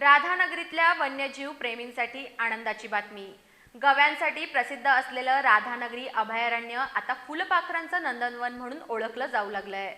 राधानगरीतल्या वन्यजीव प्रेमींसाठी आनंदाची बातमी. गव्यांसाठी प्रसिद्ध असलेलं राधानगरी अभयारण्य आता फुलपाखरांचं नंदनवन म्हणून ओळखलं जाऊ लागलंय.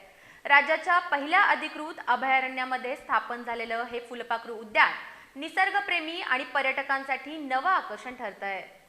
राज्याच्या पहिल्या अधिकृत अभयारण्यामध्ये स्थापन झालेलं हे फुलपाखरू उद्यान निसर्गप्रेमी आणि पर्यटकांसाठी नवं आकर्षण ठरत आहे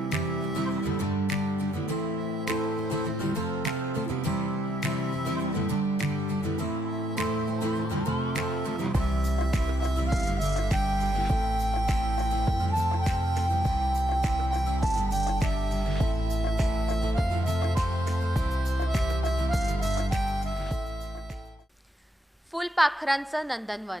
फुलपाखरांचं नंदनवन.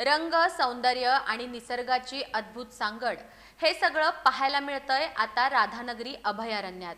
रंग सौंदर्य आणि निसर्गाची अद्भुत सांगड हे सगळं पाहायला मिळतंय आता राधानगरी अभयारण्यात.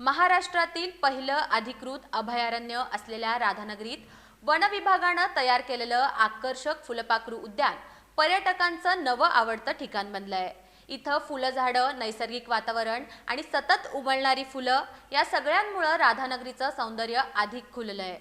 महाराष्ट्रातील पहिलं अधिकृत अभयारण्य असलेल्या राधानगरीत वन विभागानं तयार केलेलं आकर्षक फुलपाखरू उद्यान पर्यटकांचं नवं आवडतं ठिकाण बनलंय. इथं फुलझाडं नैसर्गिक वातावरण आणि सतत उमलणारी फुलं या सगळ्यांमुळं राधानगरीचं सौंदर्य अधिक खुललंय.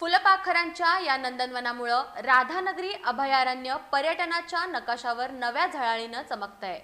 फुलपाखरांच्या या नंदनवनामुळं राधानगरी अभयारण्य पर्यटनाच्या नकाशावर नव्या झळाळीनं चमकतंय.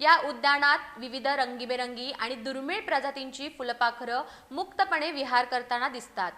या उद्यानात विविध रंगीबेरंगी आणि दुर्मिळ प्रजातींची फुलपाखरं मुक्तपणे विहार करताना दिसतात.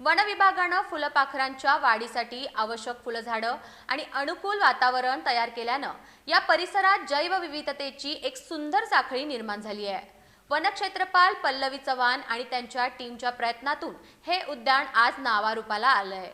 वन विभागानं फुलपाखरांच्या वाढीसाठी आवश्यक फुलझाडं आणि अनुकूल वातावरण तयार केल्यानं या परिसरात जैवविविधतेची एक सुंदर साखळी निर्माण झाली आहे वनक्षेत्रपाल पल्लवी चव्हाण आणि त्यांच्या टीमच्या प्रयत्नातून हे उद्यान आज नावारूपाला आलंय.